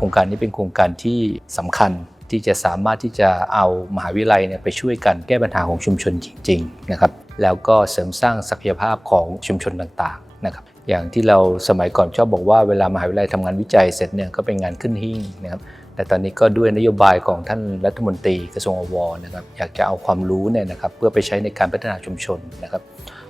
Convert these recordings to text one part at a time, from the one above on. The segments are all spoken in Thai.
ครงการนี้เป็นโครงการที่สำคัญที่จะสามารถที่จะเอามหาวิทยาลัยเนี่ยไปช่วยกันแก้ปัญหาของชุมชนจริงๆนะครับแล้วก็เสริมสร้างศักยภาพของชุมชนต่างๆนะครับอย่างที่เราสมัยก่อนชอบบอกว่าเวลามหาวิทยาลัยทำงานวิจัยเสร็จเนี่ยก็เป็นงานขึ้นหิ้งนะครับแต่ตอนนี้ก็ด้วยนโยบายของท่านรัฐมนตรีกระทรวงอวนะครับอยากจะเอาความรู้เนี่ยนะครับเพื่อไปใช้ในการพัฒนาชุมชนนะครับ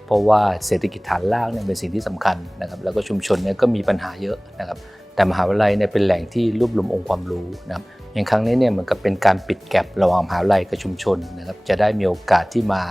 เพราะว่าเศรษฐกิจฐานรากเนี่ยเป็นสิ่งที่สำคัญนะครับแล้วก็ชุมชนเนี่ยก็มีปัญหาเยอะนะครับ แต่มหาวิทยาลัยเนี่ยเป็นแหล่งที่รวบรวมองค์ความรู้นะครับอย่างครั้งนี้เนี่ยเหมือนกับเป็นการปิดแกลบระหว่างมหาวิทยาลัยกับชุมชนนะครับจะได้มีโอกาสที่มา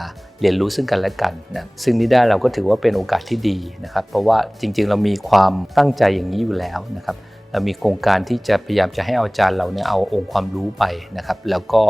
เรียนรู้ซึ่งกันและกันนะซึ่งนี้ได้เราก็ถือว่าเป็นโอกาสที่ดีนะครับ เพราะว่าจริงๆ เรามีความตั้งใจอย่างนี้อยู่แล้วนะครับเรามีโครงการที่จะพยายามจะให้อาจารย์เราเนี่ยเอาองค์ความรู้ไปนะครับ แล้วก็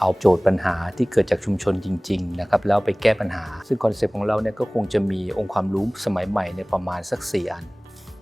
เอาโจทย์ปัญหาที่เกิดจากชุมชนจริงๆนะครับแล้วไปแก้ปัญหา ซึ่งคอนเซปต์ของเราเนี่ยก็คงจะมีองค์ความรู้สมัยใหม่ในประมาณสัก 4 อัน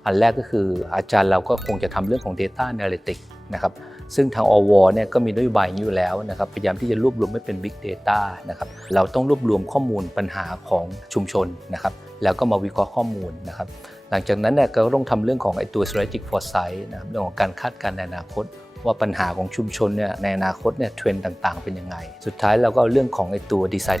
อันแรกก็คืออาจารย์เราก็คงจะทำเรื่องของ Data Analytics นะครับซึ่งทางอวเนี่ยก็มีนโยบายอยู่แล้วนะครับพยายามที่จะรวบรวมให้เป็น Big Data นะครับเราต้องรวบรวมข้อมูลปัญหาของชุมชนนะครับแล้วก็มาวิเคราะห์ข้อมูลนะครับหลังจากนั้นเนี่ยก็ต้องทำเรื่องของไอ้ตัว strategic foresight นะครับเรื่องของการคาดการณ์ในอนาคต ว่าปัญหาของชุมชนเนี่ยในอนาคตเนี่ยเทรนด์ต่างๆ เป็นยังไง สุดท้ายเราก็เอาเรื่องของไอ้ตัว design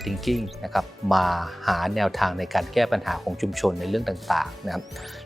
thinking นะครับมาหาแนวทางในการแก้ปัญหาของชุมชนในเรื่องต่างๆนะครับ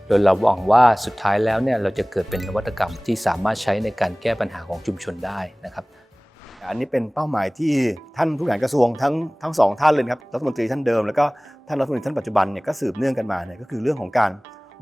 โดยเราหวังว่าสุดท้ายแล้วเนี่ยเราจะเกิดเป็นนวัตกรรมที่สามารถใช้ในการแก้ปัญหาของชุมชนได้นะครับอันนี้เป็นเป้าหมายที่ท่านผู้บริหารกระทรวงทั้งทั้งสองท่านเลยครับรัฐมนตรีท่านเดิมแล้วก็ท่านรัฐมนตรีท่านปัจจุบันเนี่ยก็สืบเนื่องกันมาเนี่ยก็คือเรื่องของการ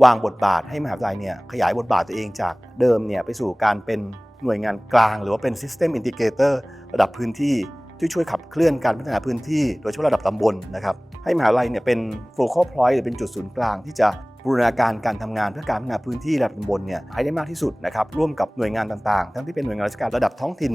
วางบทบาทให้มหาวิทยาลัยเนี่ยขยายบทบาทตัวเองจากเดิมเนี่ยไปสู่การเป็น หน่วยงานกลาง หรือว่าเป็น System Integrator ระดับพื้นที่ที่ช่วยขับเคลื่อนการพัฒนาพื้นที่ โดยเฉพาะระดับตำบลนะครับให้มหาลัยเนี่ยเป็น focal point หรือเป็นจุดศูนย์กลางที่จะบูรณาการการทำงานเพื่อการพัฒนาพื้นที่ระดับตำบลเนี่ยให้ได้มากที่สุดนะครับร่วมกับหน่วยงานต่างๆ ทั้งที่เป็นหน่วยงานราชการระดับท้องถิ่น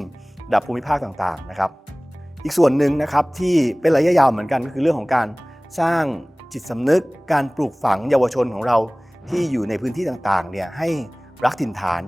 ระดับภูมิภาคต่างๆนะครับอีกส่วนหนึ่งนะครับที่เป็นระยะยาวเหมือนกันก็คือเรื่องของการสร้างจิตสำนึกการปลูกฝังเยาวชนของเราที่อยู่ในพื้นที่ต่างๆเนี่ยให้รักถิ่นฐาน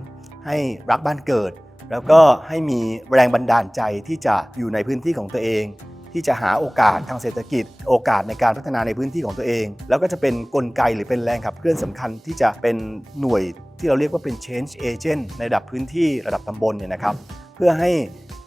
ให้รักบ้านเกิด แล้วก็ให้มีแรงบันดาลใจที่จะอยู่ในพื้นที่ของตัวเอง ที่จะหาโอกาสทางเศรษฐกิจ โอกาสในการพัฒนาในพื้นที่ของตัวเอง แล้วก็จะเป็นกลไกหรือเป็นแรงขับเคลื่อนสำคัญที่จะเป็นหน่วยที่เราเรียกว่าเป็น change agent ในระดับพื้นที่ระดับตำบลเนี่ยนะครับเพื่อให้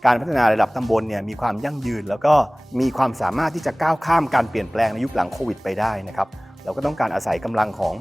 การพัฒนาระดับตำบลเนี่ยมีความยั่งยืน แล้วก็มีความสามารถที่จะก้าวข้ามการเปลี่ยนแปลงในยุคหลังโควิดไปได้นะครับ เราก็ต้องการอาศัยกำลังของ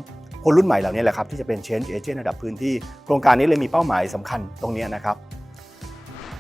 คนรุ่นใหม่เหล่านี้แหละครับที่จะเป็น change agent ระดับพื้นที่ โครงการนี้เลยมีเป้าหมายสำคัญตรงนี้นะครับ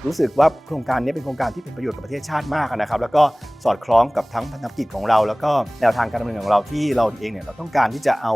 รู้สึกว่าโครงการนี้เป็นโครงการที่เป็นประโยชน์กับประเทศชาติมากนะครับ แล้วก็สอดคล้องกับทั้งพันธกิจของเรา แล้วก็แนวทางการดำเนินของเราที่เราเองเนี่ยเราต้องการที่จะเอา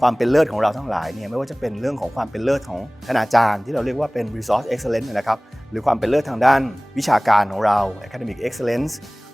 ความเป็นเลิศของเราทั้งหลายเนี่ยไม่ว่าจะเป็นเรื่องของความเป็นเลิศของคณาจารย์ที่เราเรียกว่าเป็น resource excellence นะครับหรือความเป็นเลิศทางด้านวิชาการของเรา academic excellence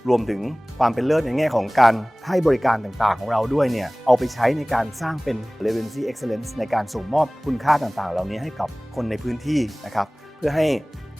รวมถึงความเป็นเลิศในแง่ของการให้บริการต่างๆ ของเราด้วยเนี่ยเอาไปใช้ในการสร้างเป็น relevancy excellence ในการส่งมอบคุณค่าต่างๆ เหล่านี้ให้กับคนในพื้นที่นะครับเพื่อให้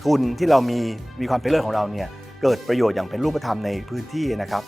ทุนที่เรามีมีความเป็นเลิศของเราเนี่ยเกิดประโยชน์อย่างเป็นรูปธรรมในพื้นที่นะครับ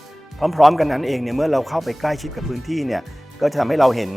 พร้อม ๆ กันนั้นเองเนี่ยเมื่อเราเข้าไปใกล้ชิดกับพื้นที่เนี่ยก็จะทำให้เราเห็น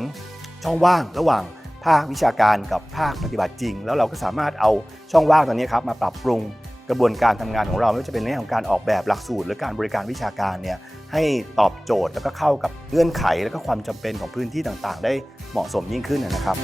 ช่องว่างระหว่างภาควิชาการกับภาคปฏิบัติจริง แล้วเราก็สามารถเอาช่องว่างตรงนี้ครับมาปรับปรุงกระบวนการทำงานของเราไม่ว่าจะเป็นในเรื่องของการออกแบบหลักสูตร หรือการบริการวิชาการเนี่ยให้ตอบโจทย์แล้วก็เข้ากับเงื่อนไข และก็ความจำเป็นของพื้นที่ต่างๆ ได้เหมาะสมยิ่งขึ้นนะครับ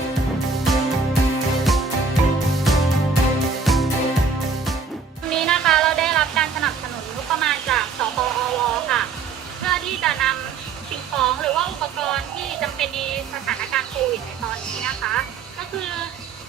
วิดในตอนนี้นะคะ ก็คือ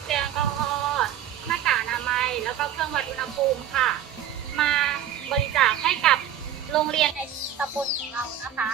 เจลแอลกอฮอล์หน้ากากอนามัย แล้วก็เครื่องวัดอุณหภูมิค่ะ มาบริจาคให้กับโรงเรียนในตำบลของเรานะคะ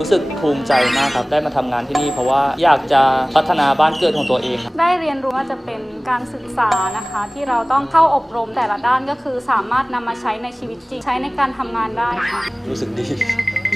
รู้สึกภูมิใจมากครับได้มาทำงานที่นี่เพราะว่าอยากจะพัฒนาบ้านเกิดของตัวเองครับได้เรียนรู้ว่าจะเป็นการศึกษานะคะ ที่เราต้องเข้าอบรมแต่ละด้านก็คือสามารถนำมาใช้ในชีวิตจริง ใช้ในการทำงานได้ค่ะ รู้สึกดี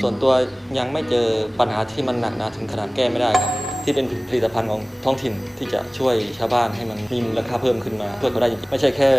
ส่วนตัวยังไม่เจอปัญหาที่มันหนักหนาถึงขนาดแก้ไม่ได้ครับ ที่เป็นผลิตภัณฑ์ของท้องถิ่นที่จะช่วยชาวบ้านให้มันมีมูลค่าเพิ่มขึ้นมาเพื่อเขาได้จริงๆไม่ใช่แค่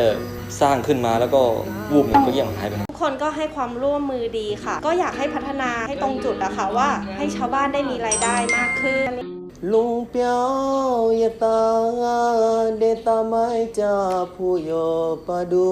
สร้างขึ้นมาแล้วก็วูบมันก็เยี่ยงหายไปทุกคนก็ให้ความร่วมมือดีค่ะ ก็อยากให้พัฒนาให้ตรงจุดอะค่ะว่าให้ชาวบ้านได้มีรายได้มากขึ้น ลุงเปียวยตาเดตาไม้จาผู้โยปะดู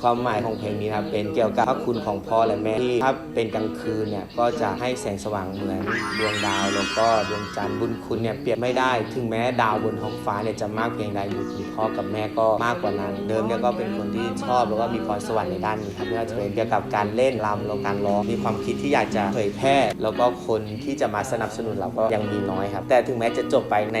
ความหมายของเพลงนี้นะครับเป็นเกี่ยวกับพระคุณของพ่อและแม่ที่ถ้าเป็นกลางคืนเนี่ยก็จะให้แสงสว่างเหมือนดวงดาวแล้วก็ดวงจันทร์บุญคุณเนี่ยเปรียบไม่ได้ ถึงแม้ดาวบนท้องฟ้าเนี่ยจะมากเพียงใดบุญคุณพ่อกับแม่ก็มากกว่านั้น เดิมเนี่ยก็เป็นคนที่ชอบแล้วก็มีพรสวรรค์ในด้านนี้ครับไม่ว่าจะเป็นเกี่ยวกับการเล่นรำแล้วการร้องมีความคิดที่อยากจะเผยแพร่ แล้วก็คนที่จะมาสนับสนุนเราก็ยังมีน้อยครับแต่ถึงแม้จะจบไปใน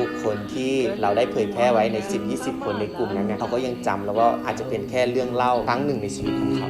บุคคลที่เราได้เผยแพร่ไว้ใน 10-20 คนในกลุ่มนั้นเนี่ยเขาก็ยังจำแล้วก็อาจจะเป็นแค่เรื่องเล่าครั้งหนึ่งในชีวิตของเขา